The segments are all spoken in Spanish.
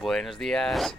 Buenos días.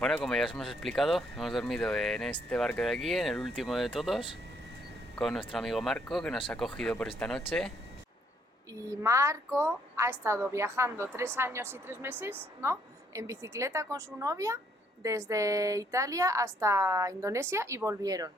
Bueno, como ya os hemos explicado, hemos dormido en este barco de aquí, en el último de todos, con nuestro amigo Marco, que nos ha cogido por esta noche. Y Marco ha estado viajando tres años y tres meses, ¿no? En bicicleta con su novia desde Italia hasta Indonesia y volvieron.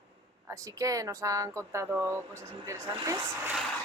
Así que nos han contado cosas interesantes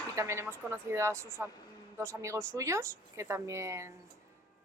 y también hemos conocido a sus dos amigos suyos que también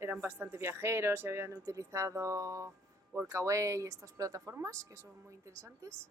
eran bastante viajeros y habían utilizado Workaway y estas plataformas que son muy interesantes.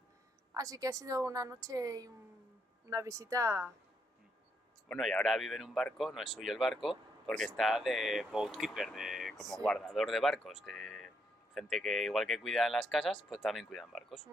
Así que ha sido una noche y un- una visita Bueno, y ahora vive en un barco, no es suyo el barco, porque está de boatkeeper, de, como Sí. guardador de barcos, que gente que igual que cuida en las casas, pues también cuidan barcos.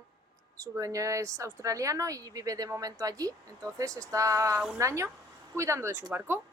Su dueño es australiano y vive de momento allí, entonces está un año cuidando de su barco.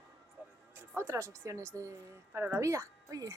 Otras opciones de, para la vida, oye.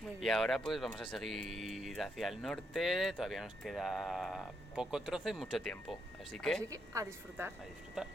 Muy Y ahora pues vamos a seguir hacia el norte, todavía nos queda poco trozo y mucho tiempo, así que, Así que a disfrutar. a disfrutar.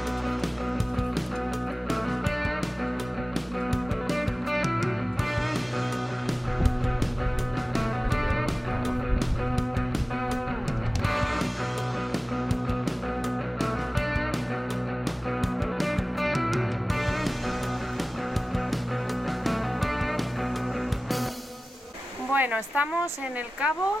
Bueno, estamos en el Cabo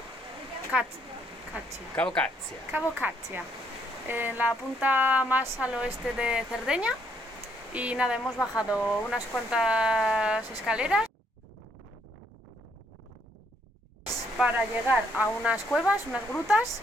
Cat-. Cabo. Cabo Cachia, en la punta más al oeste de Cerdeña. Y nada, hemos bajado unas cuantas escaleras para llegar a unas cuevas, unas grutas.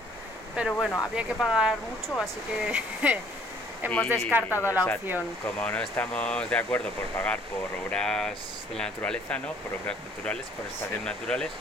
Pero bueno, había que pagar mucho, así que hemos Y, descartado la opción. Como no estamos de acuerdo por pagar por obras de la naturaleza, ¿no? Por obras naturales, por espacios naturales,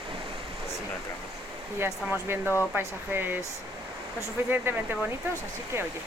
pues no entramos. Y ya estamos viendo paisajes lo suficientemente bonitos, así que oye.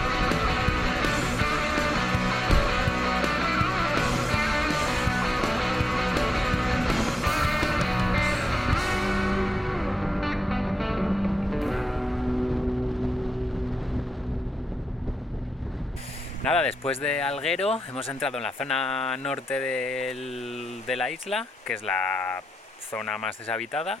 Nada, después de Alguero hemos entrado en la zona norte de la isla, que es la zona más deshabitada.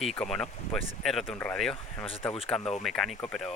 Y como no, pues he roto un radio. Hemos estado buscando un mecánico, pero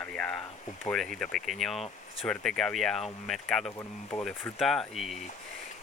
había un pueblecito pequeño. Suerte que había un mercado con un poco de fruta y,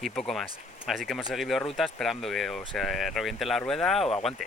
y poco más. Así que hemos seguido ruta esperando que o se reviente la rueda o aguante.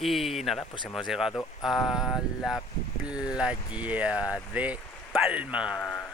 Y nada, pues hemos llegado a la playa de Palma.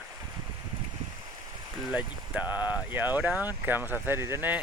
Playita. Y ahora, ¿qué vamos a hacer, Irene?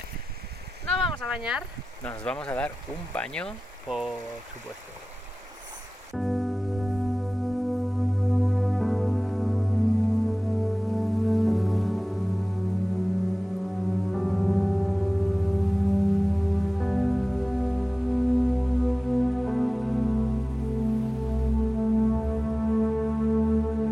Nos vamos a bañar. Nos vamos a dar un baño, por supuesto.